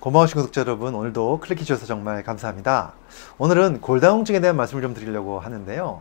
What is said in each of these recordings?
고마우신 구독자 여러분 오늘도 클릭해 주셔서 정말 감사합니다. 오늘은 골다공증에 대한 말씀을 좀 드리려고 하는데요.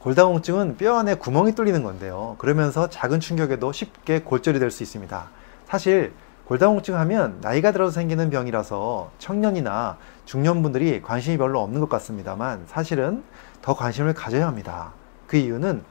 골다공증은 뼈 안에 구멍이 뚫리는 건데요. 그러면서 작은 충격에도 쉽게 골절이 될 수 있습니다. 사실 골다공증 하면 나이가 들어서 생기는 병이라서 청년이나 중년분들이 관심이 별로 없는 것 같습니다만 사실은 더 관심을 가져야 합니다. 그 이유는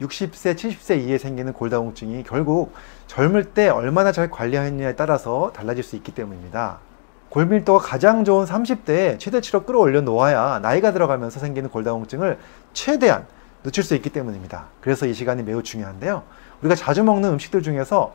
60세, 70세 이후에 생기는 골다공증이 결국 젊을 때 얼마나 잘 관리하느냐에 따라서 달라질 수 있기 때문입니다. 골밀도가 가장 좋은 30대에 최대치로 끌어올려 놓아야 나이가 들어가면서 생기는 골다공증을 최대한 늦출 수 있기 때문입니다. 그래서 이 시간이 매우 중요한데요. 우리가 자주 먹는 음식들 중에서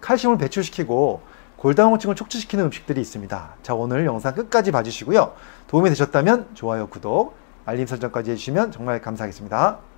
칼슘을 배출시키고 골다공증을 촉진시키는 음식들이 있습니다. 자, 오늘 영상 끝까지 봐주시고요. 도움이 되셨다면 좋아요, 구독, 알림 설정까지 해주시면 정말 감사하겠습니다.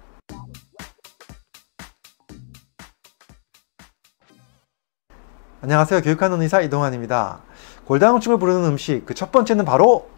안녕하세요. 교육하는 의사 이동환입니다. 골다공증을 부르는 음식 그 첫 번째는 바로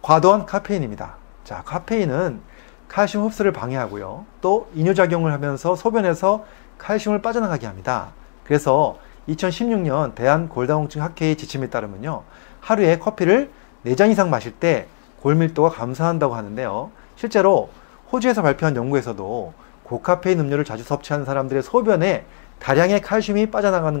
과도한 카페인입니다. 자, 카페인은 칼슘 흡수를 방해하고요. 또 이뇨작용을 하면서 소변에서 칼슘을 빠져나가게 합니다. 그래서 2016년 대한 골다공증 학회의 지침에 따르면요. 하루에 커피를 4잔 이상 마실 때 골밀도가 감소한다고 하는데요. 실제로 호주에서 발표한 연구에서도 고카페인 음료를 자주 섭취하는 사람들의 소변에 다량의 칼슘이 빠져나가는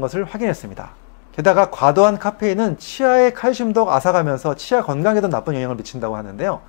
것을 확인했습니다. 게다가 과도한 카페인은 치아의 칼슘도 앗아가면서 치아 건강에도 나쁜 영향을 미친다고 하는데요.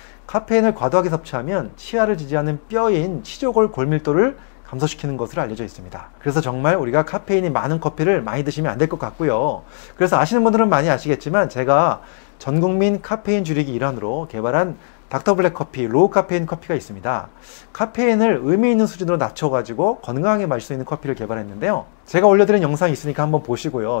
카페인을 과도하게 섭취하면 치아를 지지하는 뼈인 치조골 골밀도를 감소시키는 것으로 알려져 있습니다. 그래서 정말 우리가 카페인이 많은 커피를 많이 드시면 안 될 것 같고요. 그래서 아시는 분들은 많이 아시겠지만 제가 전국민 카페인 줄이기 일환으로 개발한 닥터블랙 커피, low 카페인 커피가 있습니다. 카페인을 의미 있는 수준으로 낮춰가지고 건강하게 마실 수 있는 커피를 개발했는데요. 제가 올려드린 영상이 있으니까 한번 보시고요.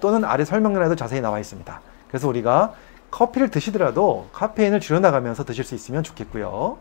또는 아래 설명란에도 자세히 나와 있습니다. 그래서 우리가 커피를 드시더라도 카페인을 줄여나가면서 드실 수 있으면 좋겠고요.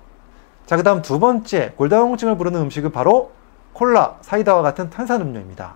자, 그 다음 두 번째 골다공증을 부르는 음식은 바로 콜라, 사이다와 같은 탄산음료입니다.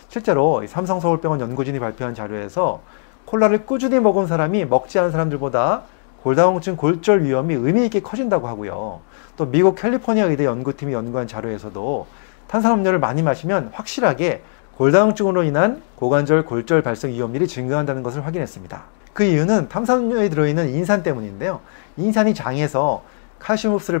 실제로 삼성서울병원 연구진이 발표한 자료에서 콜라를 꾸준히 먹은 사람이 먹지 않은 사람들보다 골다공증 골절 위험이 의미 있게 커진다고 하고요. 또 미국 캘리포니아 의대 연구팀이 연구한 자료에서도 탄산음료를 많이 마시면 확실하게 골다공증으로 인한 고관절 골절 발생 위험률이 증가한다는 것을 확인했습니다. 그 이유는 탄산음료에 들어있는 인산 때문인데요. 인산이 장에서 칼슘 흡수를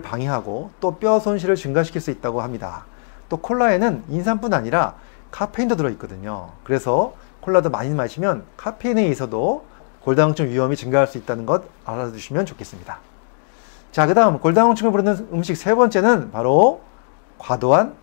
방해하고 또 뼈 손실을 증가시킬 수 있다고 합니다. 또 콜라에는 인산뿐 아니라 카페인도 들어있거든요. 그래서 콜라도 많이 마시면 카페인에 있어도 골다공증 위험이 증가할 수 있다는 것 알아두시면 좋겠습니다. 자, 그 다음 골다공증을 부르는 음식 세 번째는 바로 과도한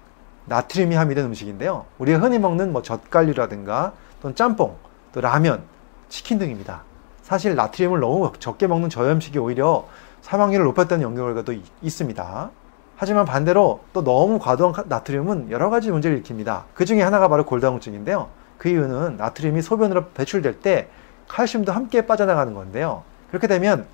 나트륨이 함유된 음식인데요. 우리가 흔히 먹는 뭐 젓갈류라든가 또는 짬뽕, 또 라면, 치킨 등입니다. 사실 나트륨을 너무 적게 먹는 저염식이 오히려 사망률을 높였다는 연구 결과도 있습니다. 하지만 반대로 또 너무 과도한 나트륨은 여러 가지 문제를 일으킵니다. 그 중에 하나가 바로 골다공증인데요. 그 이유는 나트륨이 소변으로 배출될 때 칼슘도 함께 빠져나가는 건데요. 그렇게 되면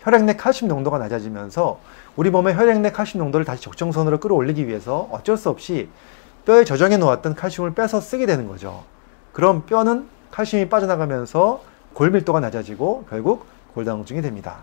혈액 내 칼슘 농도가 낮아지면서 우리 몸의 혈액 내 칼슘 농도를 다시 적정선으로 끌어올리기 위해서 어쩔 수 없이 뼈에 저장해 놓았던 칼슘을 빼서 쓰게 되는 거죠. 그럼 뼈는 칼슘이 빠져나가면서 골밀도가 낮아지고 결국 골다공증이 됩니다.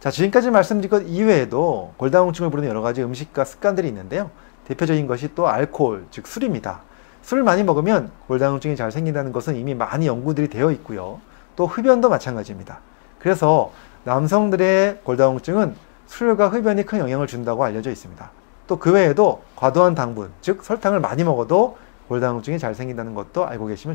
자, 지금까지 말씀드린 것 이외에도 골다공증을 부르는 여러 가지 음식과 습관들이 있는데요. 대표적인 것이 또 알코올, 즉 술입니다. 술을 많이 먹으면 골다공증이 잘 생긴다는 것은 이미 많이 연구들이 되어 있고요. 또 흡연도 마찬가지입니다. 그래서 남성들의 골다공증은 술과 흡연이 큰 영향을 준다고 알려져 있습니다. 또 그 외에도 과도한 당분, 즉 설탕을 많이 먹어도 골다공증이 잘 생긴다는 것도 알고 계시면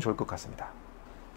좋을 것 같습니다.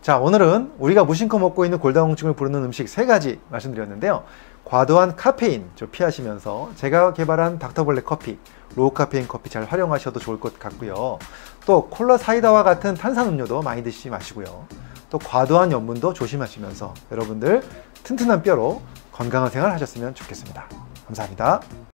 자, 오늘은 우리가 무심코 먹고 있는 골다공증을 부르는 음식 세 가지 말씀드렸는데요. 과도한 카페인 좀 피하시면서 제가 개발한 닥터블랙 커피, low 카페인 커피 잘 활용하셔도 좋을 것 같고요. 또 콜라 사이다와 같은 탄산 음료도 많이 드시지 마시고요. 또 과도한 염분도 조심하시면서 여러분들 튼튼한 뼈로 건강한 생활 하셨으면 좋겠습니다. 감사합니다.